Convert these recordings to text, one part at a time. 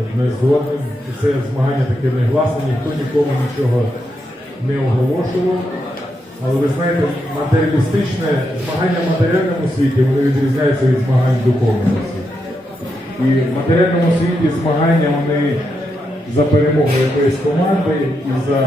одне з. І це змагання таке негласне, ніхто нікому нічого не оголошував. Але ви знаєте, матеріалістичне змагання в матеріальному світі вони відрізняються від змагань в духовному світі. І в матеріальному світі змагання вони за перемогу якоїсь команди і за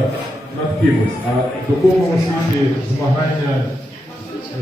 над кимось. А в духовному світі змагання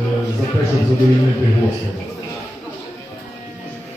е, за те, щоб задовольнити Господа.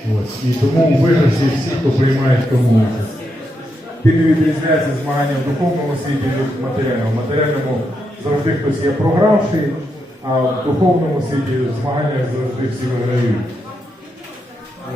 Ось. І тому у виграші всі, хто приймає в. Ти не відрізняється змагання в духовному світі від матеріального. В матеріальному завжди хтось є програвший, а в духовному світі змагання завжди всі виграють.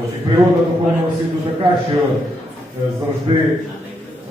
От. І природа духовного світу така, що е, завжди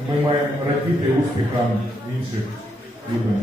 ми маємо радіти успіхам інших людей.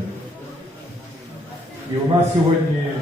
І у нас сьогодні е,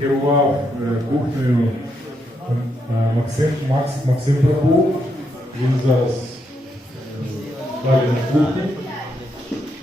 керував е, кухнею Максим, Макс, Максим Прабув. Він зараз е, далі на кухні.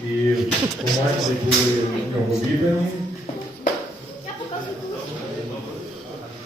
І команді були в нього віддані.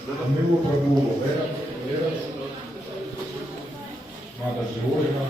Данило Прабув, Олега, Олега, Мада Георгіна.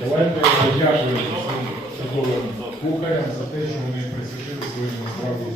Давайте подякуємо цим чудовим кухарям за те, що вони присвятили сьогодні насправді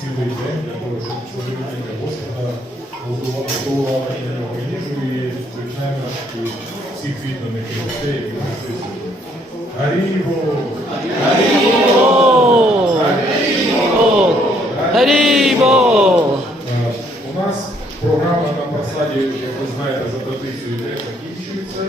цілий день для того, щоб служити Господа, готувати для нього їжу і, звичайно, і всіх відданих гостей, які прийшли сьогодні. Гаріво! Харібо! Е, У нас програма на посаді, як ви знаєте, за традицією йде закінчується.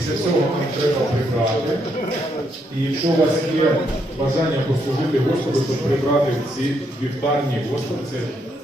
Після цього нам треба прибрати. І якщо у вас є бажання послужити Господу, то прибрати ці вівтарні Господи, це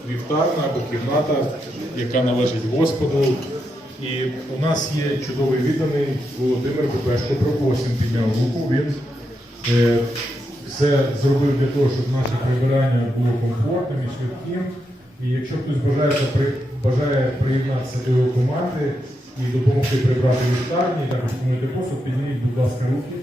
вівтарна або кімната, яка належить Господу. І у нас є чудовий відданий Володимир Бубешко, пропосім підняв руку. Він е, все зробив для того, щоб наше прибирання було комфортним і швидким. І якщо хтось бажає, бажає приєднатися до його команди і допомогти прибрати вівтарні, і також помити посуд, підніміть, будь ласка, руки.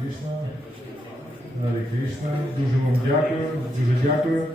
Кришна. Кришна. Дуже вам дякую, дуже дякую.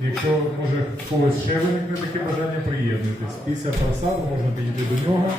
Якщо може когось ще виникне таке бажання, приєднуйтесь. Після просаду можна підійти до нього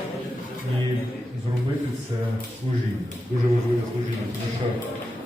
і зробити це служіння. Дуже важливе служіння, тому що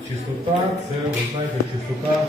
чистота це, ви знаєте, чистота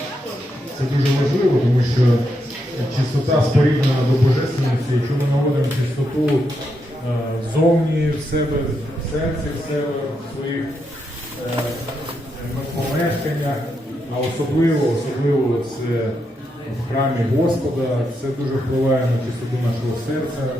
це дуже важливо, тому що чистота споріднена до божественності. Якщо ми наводимо чистоту е, зовні в себе, в серці в себе, в своїх е, помешканнях, а особливо, особливо це в храмі Господа, це дуже впливає на чистоту нашого серця.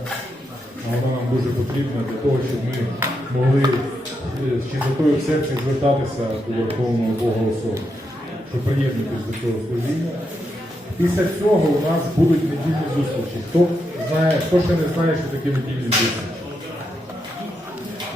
А Вона нам дуже потрібна для того, щоб ми могли е, з чистотою в серці звертатися до Верховного Бога особи, щоб приєднатися до цього служіння. Після цього у нас будуть недільні зустрічі. Хто знає, хто ще не знає, що таке недільні зустрічі?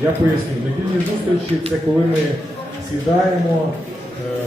Я поясню, недільні зустрічі це коли ми сідаємо, е,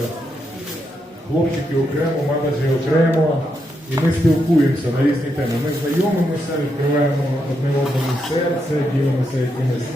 хлопчики окремо, менеджери окремо, і ми спілкуємося на різні теми. Ми знайомимося, відкриваємо одне одному серце, ділимося якимись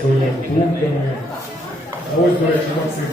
своїми думками. А ось, до речі, Максим.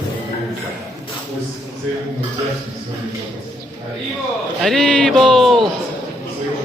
Ось це йому ми вдячні сьогодні.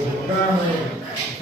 Думками.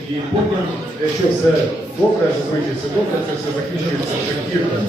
І потім, якщо все добре, зазвичай все добре, це все закінчується закірками.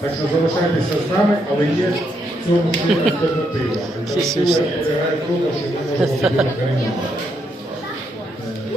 Так що залишайтеся з нами, але є в цьому альтернатива. Альтернатива полягає в тому, що ми можемо бути Каріна.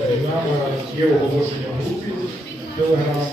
Карінама є оголошення в групі Телеграм,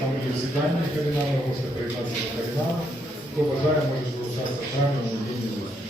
там є всі дані Карінами, можете приєднатися до Карінама. Хто бажає, може залишатися з нами на недільній зустрічі.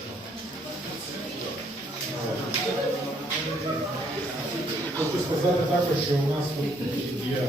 Хочу сказати також, що у нас тут є е,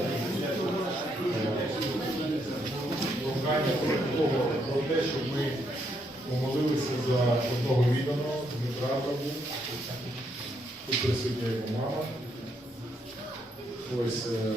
прохання про те, щоб ми помолилися за одного відданого Дмитра Бабу. Тут присутня його мама. Ось е,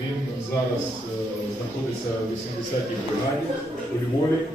він зараз е, знаходиться в 80-й бригаді у Львові.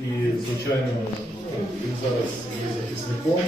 І, звичайно, ну, він зараз є захисником.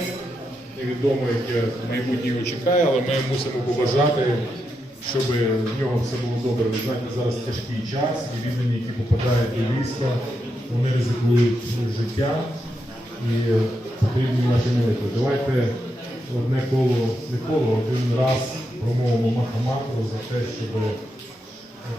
Невідомо, яке майбутнє його чекає, але ми мусимо побажати, щоб в нього все було добре. Ви знаєте, зараз тяжкий час, і віддані, які попадають до війська, вони ризикують життя і потрібні наші молитви. Давайте одне коло, не коло, один раз промовимо Махамантру за те, щоб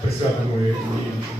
присвятимо і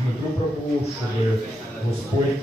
Дмитру Прабу, щоб Господь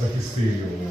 захистив його.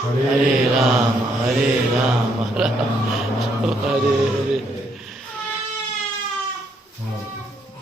Hare Rama, Hare Rama, Rama, Hare.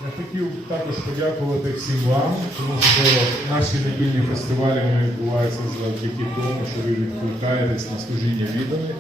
Я хотів також подякувати всім вам, тому що наші недільні фестивалі вони відбуваються завдяки тому, що ви відкликаєтесь на служіння віддане.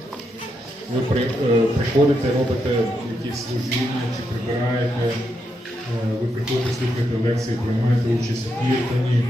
Ви при, е, приходите, робите якісь служіння чи прибираєте, е, ви приходите слухати лекції, приймаєте участь у кіртані.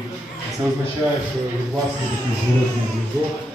Це означає, що від вас є такий зворотний зв'язок.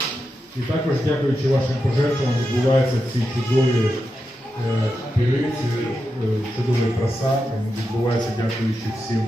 І також, дякуючи вашим пожертвам, відбуваються ці чудові е, піри, ці е, чудовий просад. Він відбувається дякуючи всім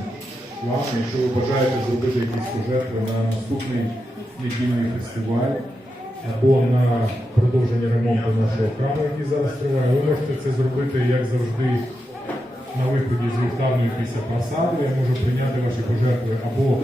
вам. Якщо ви бажаєте зробити якісь пожертви на наступний недільний фестиваль або на продовження ремонту нашого храму, який зараз триває, ви можете це зробити, як завжди, на виході з вівтарної після просади. Я можу прийняти ваші пожертви або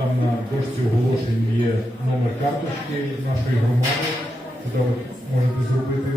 там на дошці оголошень є номер карточки нашої громади, куди ви можете зробити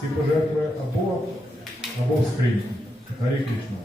ці пожертви, або, або в скриньку. Гарі Кришна.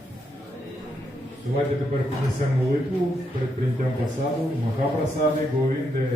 Давайте тепер піднесемо молитву перед прийняттям посаду. Махапрасади Говінде.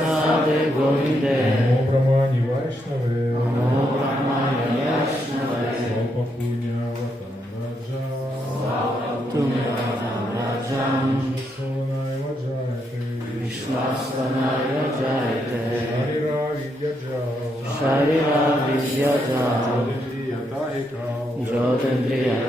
Sade Govinde, Намо Брамані Вайшнаве. Namo Brahmaya Vaishnavaya,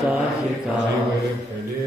Jaya Jaya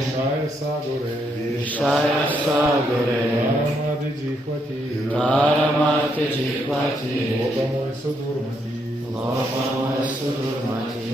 Vishaya Sagure Vishaya Sagure Taramati Jihvati Taramati Jihvati Lopamoy Sudurmati Lopamoy Sudurmati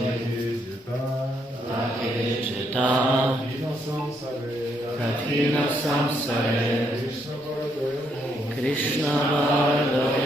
Lake Jeta Kathina Samsare Kathina Samsare Krishna Varadaya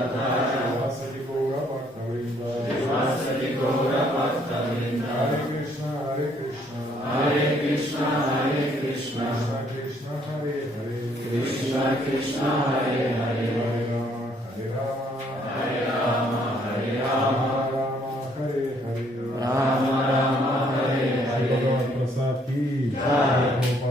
Krishna Hare Hare.